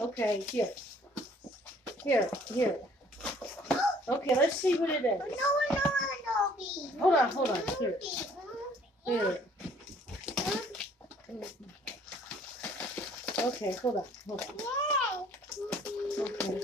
Okay, here. Here, here. Okay, let's see what it is. No, no, no. Hold on, hold on. Here, here. Okay, hold on, hold on. Okay.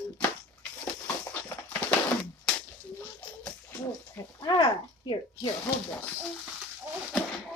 Okay. Ah, here, here, hold this.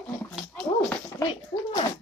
Okay. Oh, wait, hold on.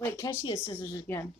Wait, can I see the scissors again?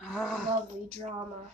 Ah, Lovely drama.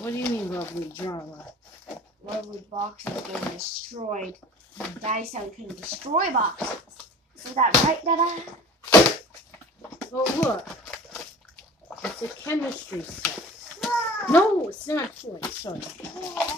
what do you mean lovely drama? Lovely boxes getting destroyed. Daddy said we couldn't destroy boxes. Is that right, Dada? Oh, look. It's a chemistry set. No, it's not toy. Sorry.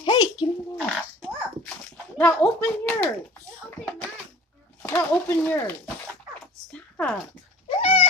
Hey, give me that. Now open yours. Now open yours. Stop.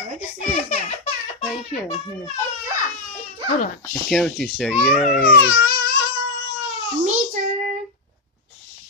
Where the scissors at? Right here, here. Hold on. The chemistry set, yay! Me turn.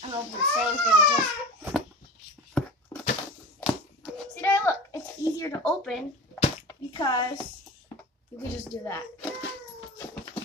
I'm opening the same thing. Just see there. Look, it's easier to open because you can just do that.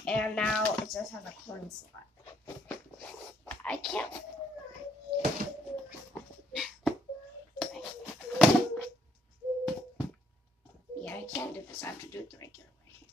And now it just has a coin slot. I can't. Yeah, I can't do this. I have to do it the regular way.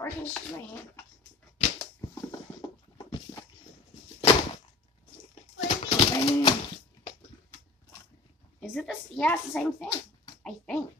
Or I can just use my hand. Is it this? Yeah, it's the same thing. I think.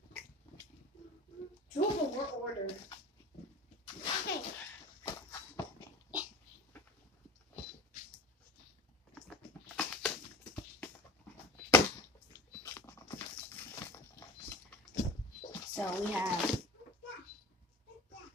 So we have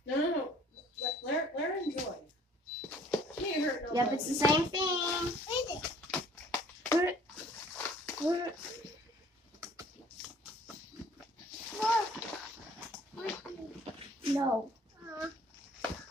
No, no, no. Let, let, her- let her enjoy. She ain't hurt nobody. Yep, it's the same thing. Put it. Put it. No, Uh,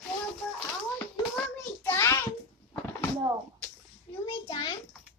yeah, but I want, you want me dime? no,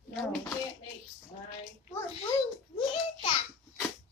No, no. we can't make slime.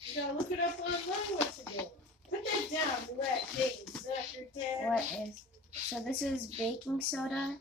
You gotta look it up online what to do. Put that down, you rat pig, sucker dad. What is? So this is baking soda.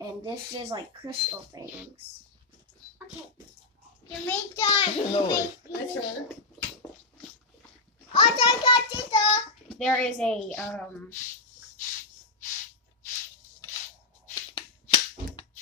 And this is like crystal things. I don't know it. That's her. There is a um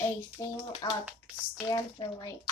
a thing a stand for like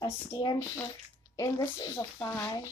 a stand for and this is a five.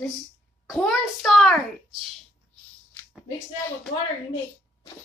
This cornstarch. Mix that with water, you make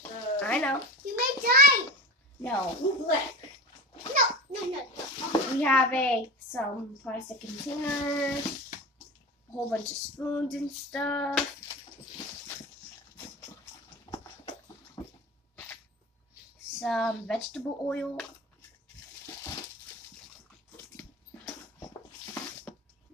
uh, I know. You make time. No. oobleck. No, no, no. We have a some plastic containers, a whole bunch of spoons and stuff. Some vegetable oil.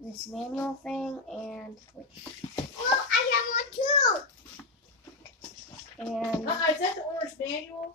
This manual thing and Well, I have one too. and Uh-uh, is that the owner's manual?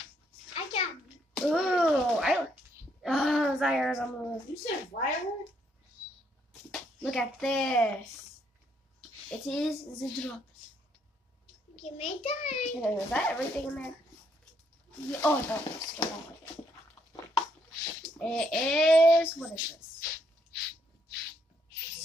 I got ooh, I oh Zaires, I'm gonna You said violet? look at this. It is the drop. Give me time. Is that everything in there? Yeah, oh, no. just get on it. It is, what is this?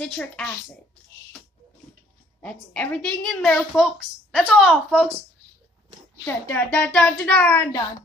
Citric acid. That's everything in there, folks. That's all, folks. Dun, dun, dun, dun, dun, dun.